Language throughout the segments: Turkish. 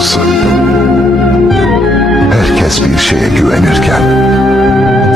olsun. Herkes bir şeye güvenirken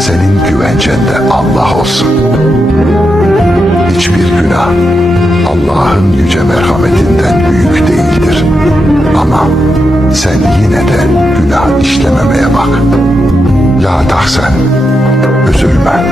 senin güvencende Allah olsun. Hiçbir günah Allah'ın yüce merhametinden büyük değildir. Ama sen yine de günah işlememeye bak. La tahsen, üzülme.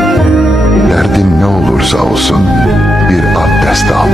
Derdin ne olursa olsun bir abdest al,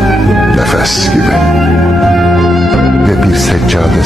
nefes gibi.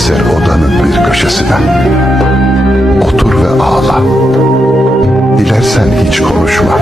Ser odanın bir köşesine. Otur ve ağla. Dilersen hiç konuşma.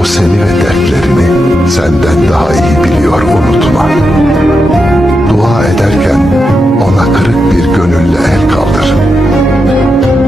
O seni ve dertlerini senden daha iyi biliyor unutma. Dua ederken ona kırık bir gönülle el kaldır.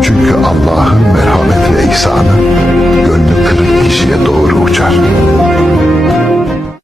Çünkü Allah'ın